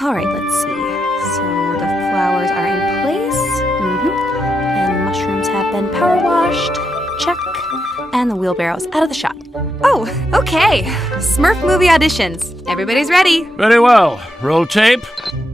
All right, let's see. So the flowers are in place. Mm-hmm. And the mushrooms have been power washed. Check. And the wheelbarrow's out of the shot. Oh, okay. Smurf movie auditions. Everybody's ready. Very well. Roll tape.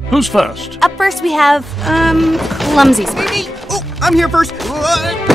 Who's first? Up first, we have, um, Clumsy Smurf. Me! Oh, I'm here first.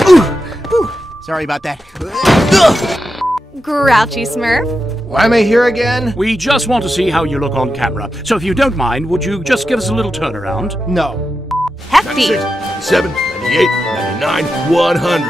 Ooh, ooh. Sorry about that. Grouchy Smurf. Why am I here again? We just want to see how you look on camera. So if you don't mind, would you just give us a little turnaround? No. Hefty. 97, 98, 99, 100.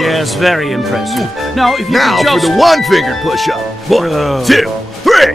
Yes, very impressive. Now, if you Now could just... for the one fingered push up. One, Uh. two, three.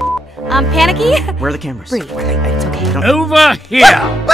Um, Panicky. Where are the cameras? Breathe. It's okay. Over here!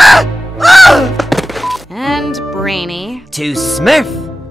And Brainy. To Smurf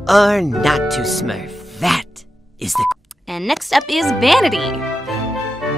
or not to Smurf? That is the. And next up is Vanity.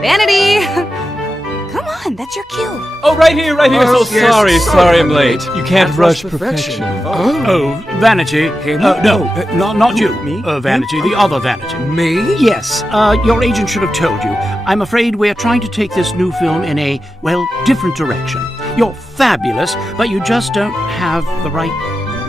Vanity! Come on, that's your cue. Oh, right here, right here. Oh, so yes, sorry, sorry sorry, I'm I'm late. late. You can't Can't rush rush perfection. perfection. Oh, Vanity. Uh, no, uh, not, not you. Me? Uh, Vanity, the other Vanity. Me? Yes, uh, your agent should have told you. I'm afraid we're trying to take this new film in a, well, different direction. You're fabulous, but you just don't have the right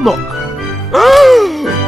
look.